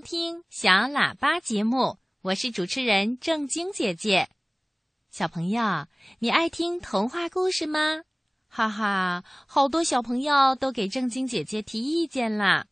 听小喇叭节目，我是主持人正晶姐姐。小朋友，你爱听童话故事吗？哈哈，好多小朋友都给正晶姐姐提意见啦。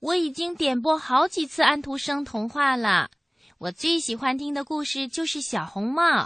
我已经点播好几次安徒生童话了。我最喜欢听的故事就是《小红帽》。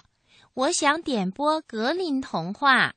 我想点播格林童话。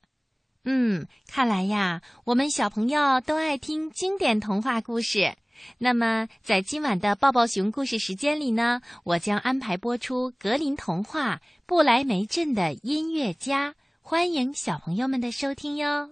嗯，看来呀，我们小朋友都爱听经典童话故事。那么，在今晚的抱抱熊故事时间里呢，我将安排播出格林童话《布莱梅镇的音乐家》，欢迎小朋友们的收听哟。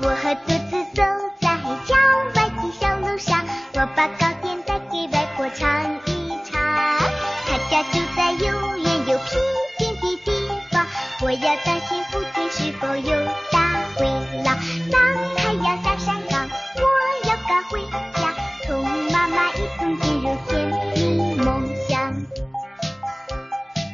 我和兔子走在郊外的小路上，我把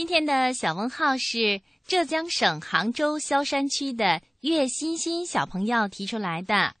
今天的小问号是浙江省杭州萧山区的岳欣欣小朋友提出来的。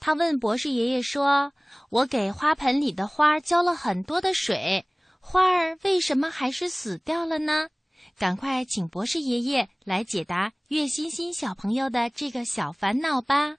他问博士爷爷说：“我给花盆里的花浇了很多的水，花儿为什么还是死掉了呢？”赶快请博士爷爷来解答岳欣欣小朋友的这个小烦恼吧。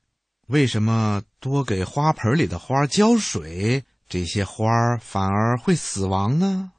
为什么多给花盆里的花浇水，这些花儿反而会死亡呢？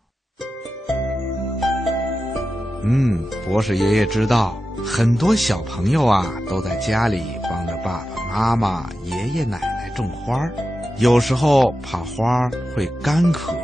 嗯，博士爷爷知道，很多小朋友啊都在家里帮着爸爸。妈妈、爷爷奶奶种花儿，有时候怕花会干渴，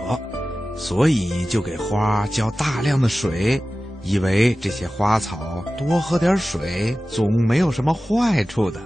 所以就给花浇大量的水，以为这些花草多喝点水总没有什么坏处的。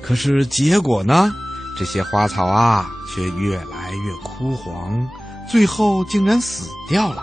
可是结果呢？这些花草啊，却越来越枯黄，最后竟然死掉了。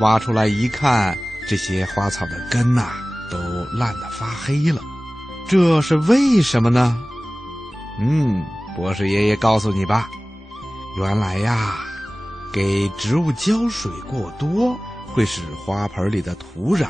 挖出来一看，这些花草的根呐，都烂得发黑了。这是为什么呢？嗯，博士爷爷告诉你吧，原来呀，给植物浇水过多，会使花盆里的土壤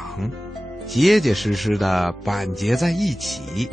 结结实实的板结在一起，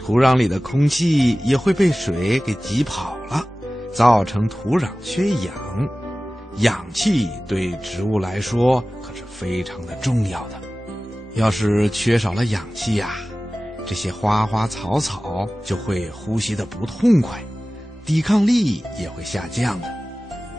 土壤里的空气也会被水给挤跑了，造成土壤缺氧。氧气对植物来说可是非常的重要的，要是缺少了氧气呀。这些花花草草就会呼吸的不痛快，抵抗力也会下降的。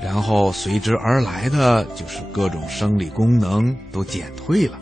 然后随之而来的就是各种生理功能都减退了。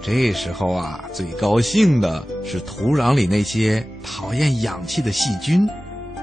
这时候啊，最高兴的是土壤里那些讨厌氧气的细菌，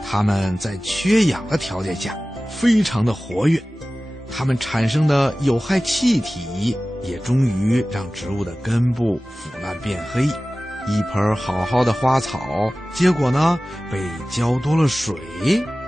它们在缺氧的条件下非常的活跃，它们产生的有害气体也终于让植物的根部腐烂变黑。一盆好好的花草，结果呢被浇多了水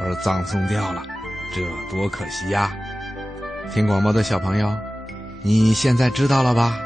而葬送掉了，这多可惜呀！听广播的小朋友，你现在知道了吧？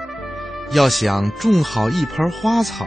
要想种好一盆花草，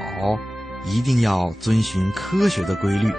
一定要遵循科学的规律，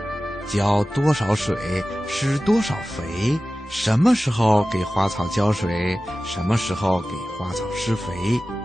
浇多少水，施多少肥，什么时候给花草浇水，什么时候给花草施肥，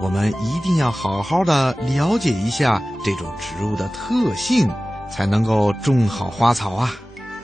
我们一定要好好的了解一下这种植物的特性，才能够种好花草啊！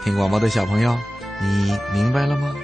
听广播的小朋友，你明白了吗？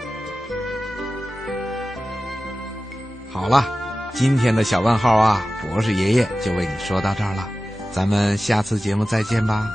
好了。今天的小问号啊，博士爷爷就为你说到这儿了，咱们下次节目再见吧。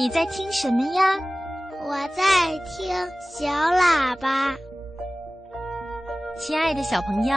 你在听什么呀？我在听小喇叭。亲爱的小朋友。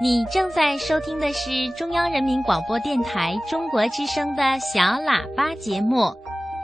你正在收听的是中央人民广播电台中国之声的小喇叭节目。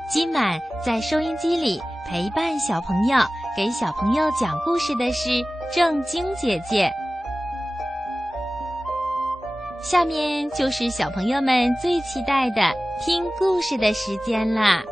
今晚在收音机里陪伴小朋友、给小朋友讲故事的是正晶姐姐。下面就是小朋友们最期待的听故事的时间啦！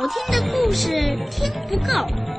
好听的故事听不够，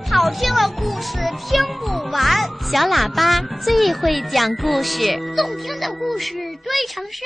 好听的故事听不完。小喇叭最会讲故事，动听的故事堆成山。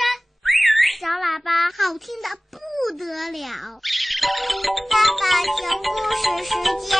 小喇叭好听的不得了。爸爸熊故事时间，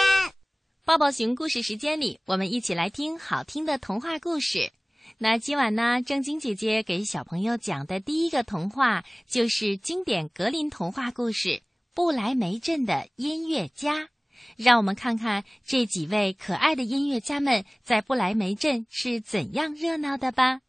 抱抱熊故事时间里，我们一起来听好听的童话故事。那今晚呢，正晶姐姐给小朋友讲的第一个童话就是经典格林童话故事。不来梅镇的音乐家，让我们看看这几位可爱的音乐家们在不来梅镇是怎样热闹的吧。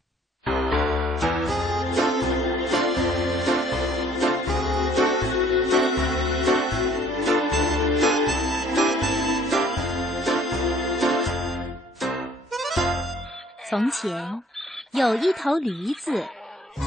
从前，有一头驴子，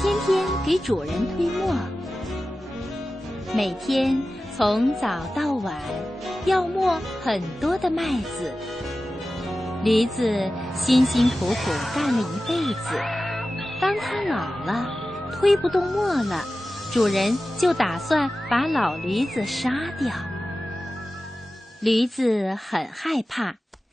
天天给主人推磨。每天从早到晚要磨很多的麦子，驴子辛辛苦苦干了一辈子。当它老了，推不动磨了，主人就打算把老驴子杀掉。驴子很害怕，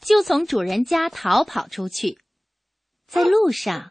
就从主人家逃跑出去。在路上，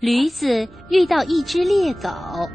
驴子遇到一只猎狗。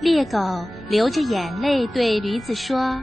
猎狗流着眼泪对驴子说：“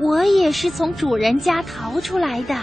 我也是从主人家逃出来的。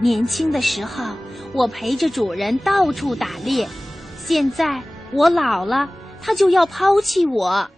年轻的时候，我陪着主人到处打猎。现在我老了，他就要抛弃我。”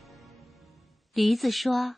驴子说：“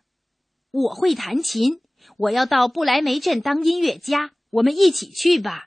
我会弹琴，我要到不来梅镇当音乐家。我们一起去吧。”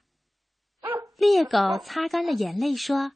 猎狗擦干了眼泪说：“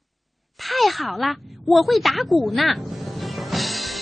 太好了，我会打鼓呢。”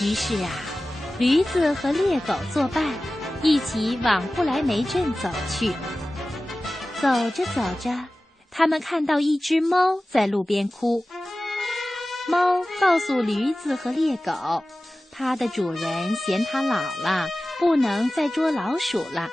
于是啊，驴子和猎狗作伴，一起往不来梅镇走去。走着走着，他们看到一只猫在路边哭。猫告诉驴子和猎狗，它的主人嫌它老了，不能再捉老鼠了，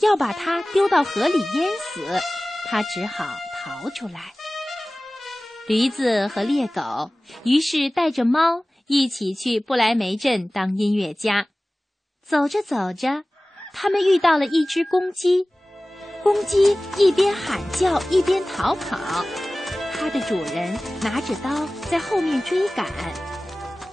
要把它丢到河里淹死。它只好逃出来。驴子和猎狗于是带着猫。一起去不来梅镇当音乐家。走着走着，他们遇到了一只公鸡。公鸡一边喊叫一边逃跑，它的主人拿着刀在后面追赶。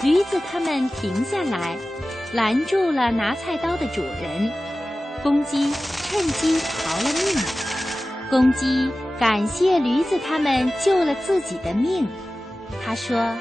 驴子他们停下来，拦住了拿菜刀的主人。公鸡趁机逃了命。公鸡感谢驴子他们救了自己的命。他说。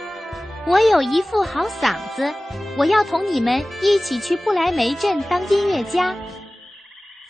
我有一副好嗓子，我要同你们一起去不来梅镇当音乐家。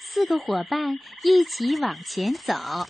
四个伙伴一起往前走，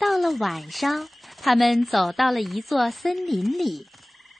到了晚上，他们走到了一座森林里，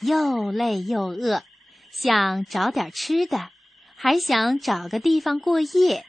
又累又饿，想找点吃的，还想找个地方过夜。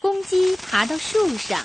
公鸡爬到树上，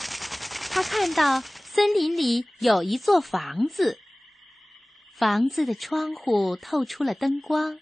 它看到森林里有一座房子。房子的窗户透出了灯光，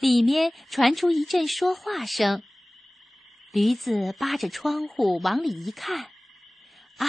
里面传出一阵说话声。驴子扒着窗户往里一看，啊，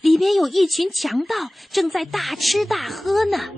里面有一群强盗正在大吃大喝呢。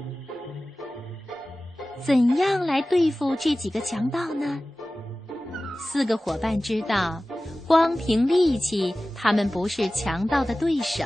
怎样来对付这几个强盗呢？四个伙伴知道，光凭力气，他们不是强盗的对手。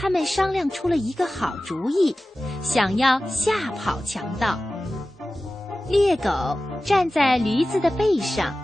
他们商量出了一个好主意，想要吓跑强盗。猎狗站在驴子的背上，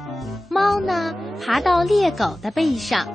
猫呢爬到猎狗的背上，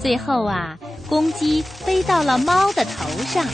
最后啊，公鸡飞到了猫的头上。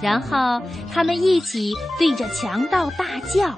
然后他们一起对着强盗大叫：“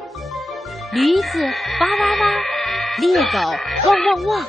驴子哇哇哇，猎狗汪汪汪，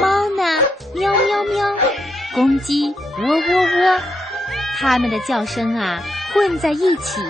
猫呢喵喵喵，公鸡喔喔喔。”他们的叫声啊，混在一起，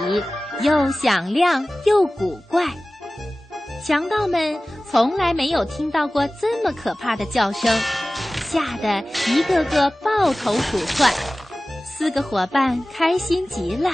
又响亮又古怪。强盗们从来没有听到过这么可怕的叫声，吓得一个个抱头鼠窜。四个伙伴开心极了，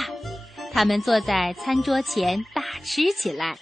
他们坐在餐桌前大吃起来。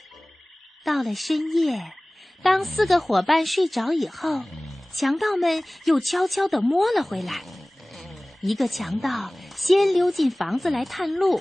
到了深夜，当四个伙伴睡着以后，强盗们又悄悄地摸了回来。一个强盗。先溜进房子来探路，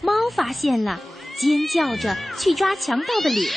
猫发现了，尖叫着去抓强盗的脸；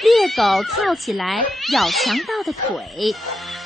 猎狗跳起来咬强盗的腿；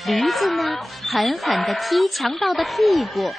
驴子呢，狠狠地踢强盗的屁股；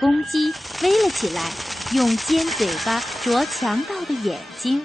公鸡飞了起来，用尖嘴巴啄强盗的眼睛。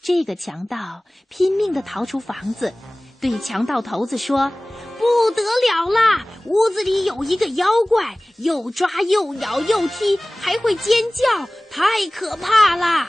这个强盗拼命地逃出房子，对强盗头子说。不得了啦！屋子里有一个妖怪，又抓又咬又踢，还会尖叫，太可怕啦！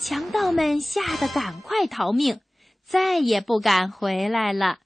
强盗们吓得赶快逃命，再也不敢回来了。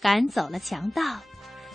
赶走了强盗，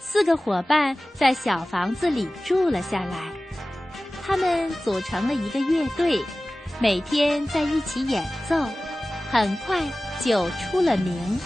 四个伙伴在小房子里住了下来。他们组成了一个乐队，每天在一起演奏，很快就出了名。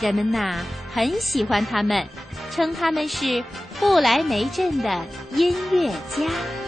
人们呐很喜欢他们，称他们是不来梅镇的音乐家。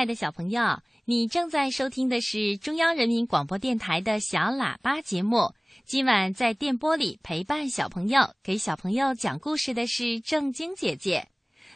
爱的小朋友。你正在收听的是中央人民广播电台的小喇叭节目。今晚在电波里陪伴小朋友、给小朋友讲故事的是正晶姐姐。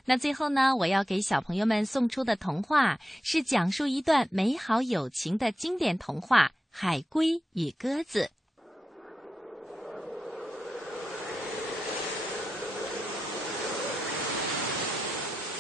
那最后呢，我要给小朋友们送出的童话是讲述一段美好友情的经典童话《海龟与鸽子》。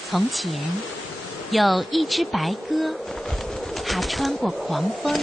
从前有一只白鸽。它穿过狂风，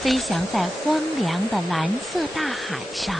飞翔在荒凉的蓝色大海上。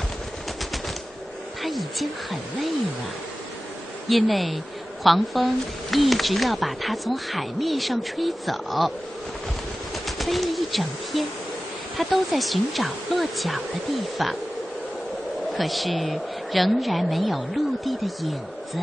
它已经很累了，因为狂风一直要把它从海面上吹走。飞了一整天，它都在寻找落脚的地方，可是仍然没有陆地的影子，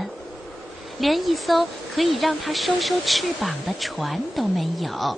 连一艘可以让它收收翅膀的船都没有。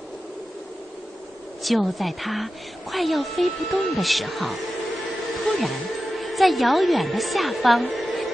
就在它快要飞不动的时候，突然，在遥远的下方，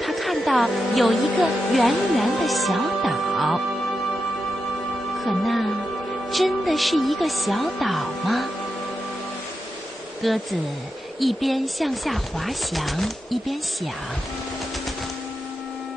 他看到有一个圆圆的小岛。可那真的是一个小岛吗？鸽子一边向下滑翔，一边想：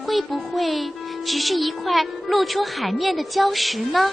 会不会只是一块露出海面的礁石呢？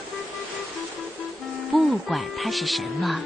不管它是什么，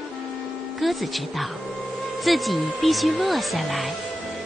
鸽子知道，自己必须落下来，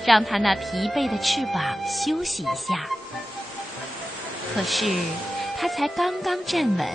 让它那疲惫的翅膀休息一下。可是它才刚刚站稳，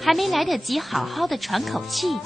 还没来得及好好的喘口气，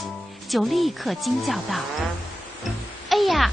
就立刻惊叫道：“哎呀，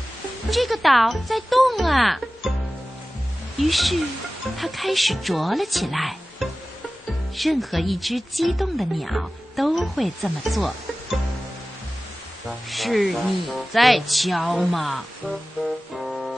这个岛在动啊！”于是他开始啄了起来。任何一只激动的鸟都会这么做。是你在敲吗？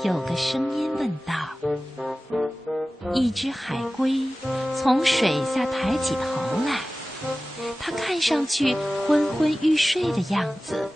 有个声音问道。一只海龟从水下抬起头来，它看上去昏昏欲睡的样子。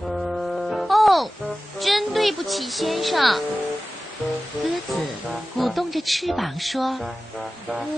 哦，真对不起，先生。鸽子鼓动着翅膀说：“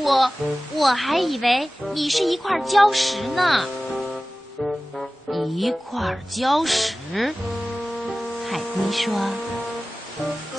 我我还以为你是一块礁石呢。”一块礁石，海龟说：“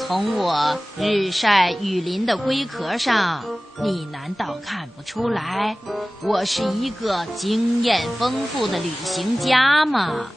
从我日晒雨淋的龟壳上，你难道看不出来我是一个经验丰富的旅行家吗？”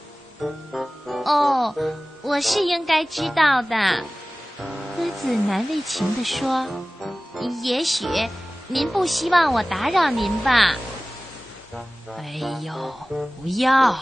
哦，我是应该知道的。子难为情地说：“也许您不希望我打扰您吧？”哎呦，不要，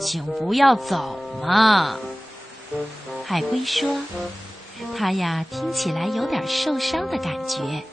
请不要走嘛！海龟说：“它呀，听起来有点受伤的感觉。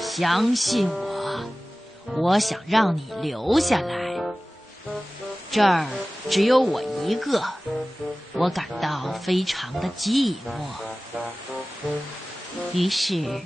相信我，我想让你留下来。这儿只有我一个。”我感到非常的寂寞，于是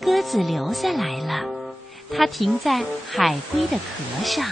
鸽子留下来了。它停在海龟的壳上。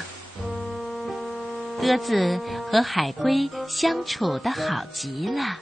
鸽子和海龟相处的好极了。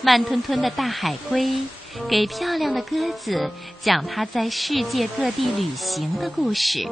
慢吞吞的大海龟给漂亮的鸽子讲它在世界各地旅行的故事，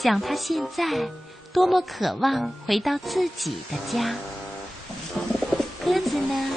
讲它现在多么渴望回到自己的家。鸽子呢？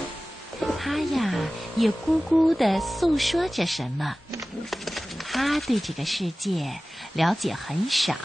它呀，也咕咕的诉说着什么。它对这个世界了解很少，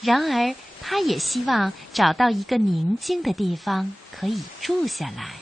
然而它也希望找到一个宁静的地方可以住下来。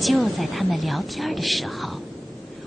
就在他们聊天的时候，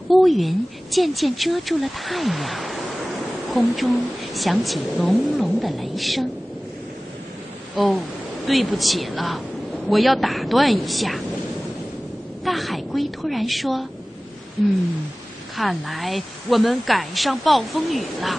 乌云渐渐遮住了太阳，空中响起隆隆的雷声。哦。对不起了，我要打断一下。大海龟突然说：“嗯，看来我们赶上暴风雨了，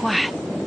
快，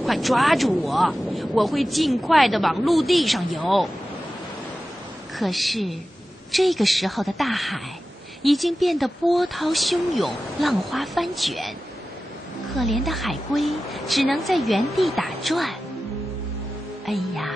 快抓住我，我会尽快的往陆地上游。”可是，这个时候的大海已经变得波涛汹涌，浪花翻卷，可怜的海龟只能在原地打转。哎呀！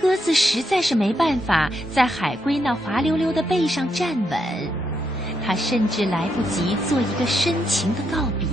鸽子实在是没办法在海龟那滑溜溜的背上站稳，它甚至来不及做一个深情的告别，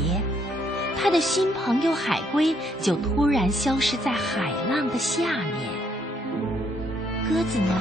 它的新朋友海龟就突然消失在海浪的下面。鸽子呢？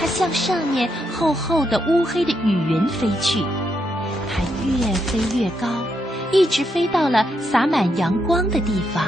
它向上面厚厚的乌黑的雨云飞去，它越飞越高，一直飞到了洒满阳光的地方。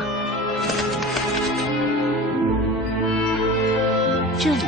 这里，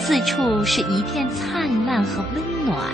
四处是一片灿烂和温暖。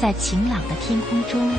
在晴朗的天空中，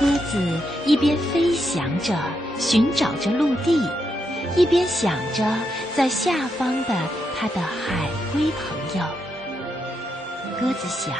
鸽子一边飞翔着寻找着陆地，一边想着在下方的它的海龟朋友。鸽子想，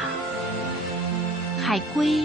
海龟，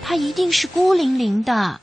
它一定是孤零零的。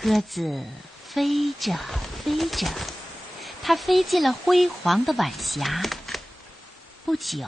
鸽子飞着飞着。它飞进了辉煌的晚霞。不久，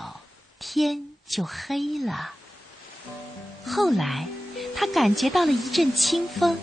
天就黑了。后来，它感觉到了一阵清风。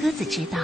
鸽子知道，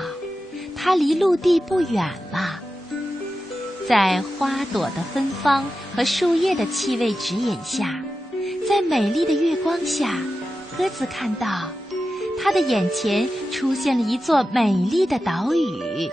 它离陆地不远了。在花朵的芬芳和树叶的气味指引下，在美丽的月光下，鸽子看到，它的眼前出现了一座美丽的岛屿。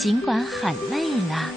尽管很累了，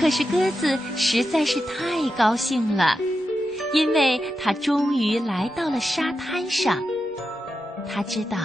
可是鸽子实在是太高兴了，因为它终于来到了沙滩上。它知道，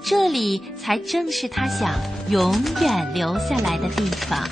这里才正是它想永远留下来的地方。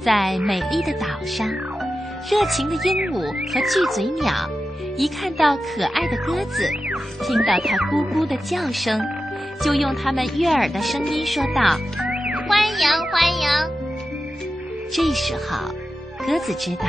在美丽的岛上，热情的鹦鹉和巨嘴鸟，一看到可爱的鸽子，听到它咕咕的叫声，就用他们悦耳的声音说道：“欢迎，欢迎。”这时候，鸽子知道，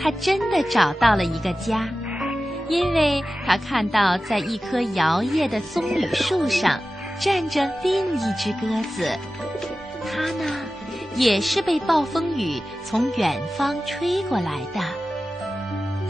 它真的找到了一个家，因为它看到在一棵摇曳的棕榈树上站着另一只鸽子，它呢。也是被暴风雨从远方吹过来的，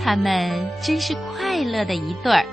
他们真是快乐的一对儿。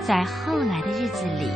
在后来的日子里，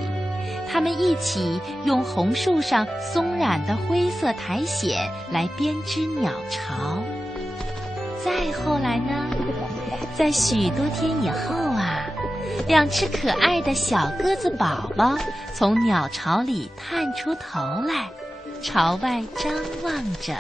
他们一起用红树上松软的灰色苔藓来编织鸟巢。再后来呢，在许多天以后啊，两只可爱的小鸽子宝宝从鸟巢里探出头来。朝外张望着，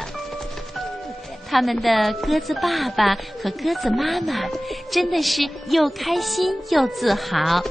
他们的鸽子爸爸和鸽子妈妈真的是又开心又自豪。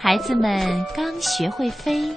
孩子们刚学会飞，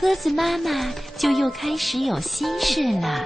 鸽子妈妈就又开始有心事了。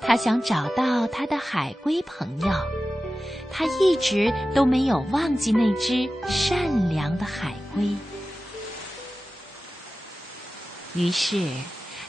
她想找到她的海龟朋友，她一直都没有忘记那只善良的海龟。于是。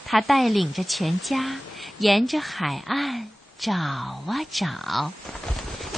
他带领着全家沿着海岸找啊找，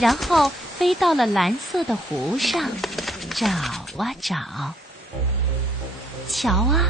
然后飞到了蓝色的湖上找啊找。瞧啊，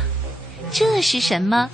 这是什么？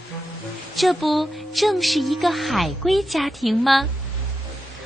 这不正是一个海龟家庭吗？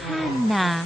看呐，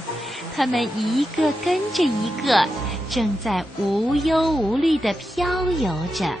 他们一个跟着一个，正在无忧无虑的漂游着。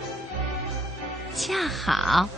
恰好。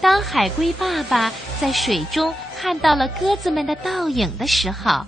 当海龟爸爸在水中看到了鸽子们的倒影的时候，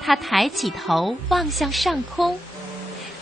他抬起头望向上空，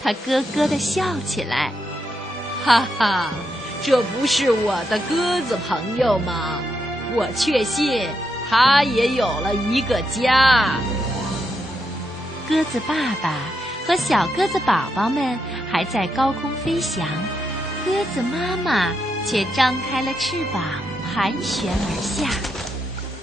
他咯咯地笑起来，哈哈，这不是我的鸽子朋友吗？我确信他也有了一个家。鸽子爸爸和小鸽子宝宝们还在高空飞翔，鸽子妈妈却张开了翅膀。盘旋而下，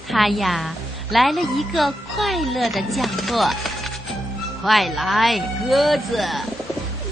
它呀来了一个快乐的降落。快来，鸽子！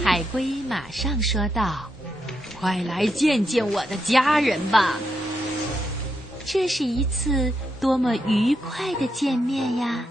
海龟马上说道：“快来见见我的家人吧！”这是一次多么愉快的见面呀！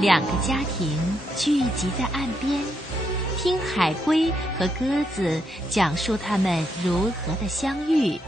两个家庭聚集在岸边，听海龟和鸽子讲述他们如何的相遇。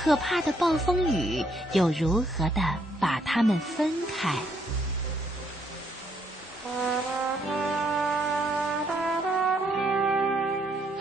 可怕的暴风雨又如何的把他们分开？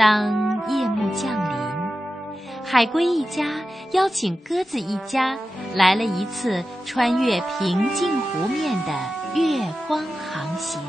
当夜幕降临，海龟一家邀请鸽子一家来了一次穿越平静湖面的月光航行。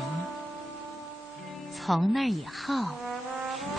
从那以后，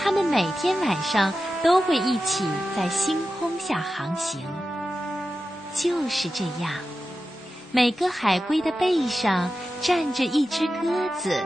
他们每天晚上都会一起在星空。下航行，就是这样。每个海龟的背上站着一只鸽子，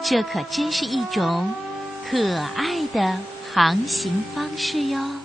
这可真是一种可爱的航行方式哟。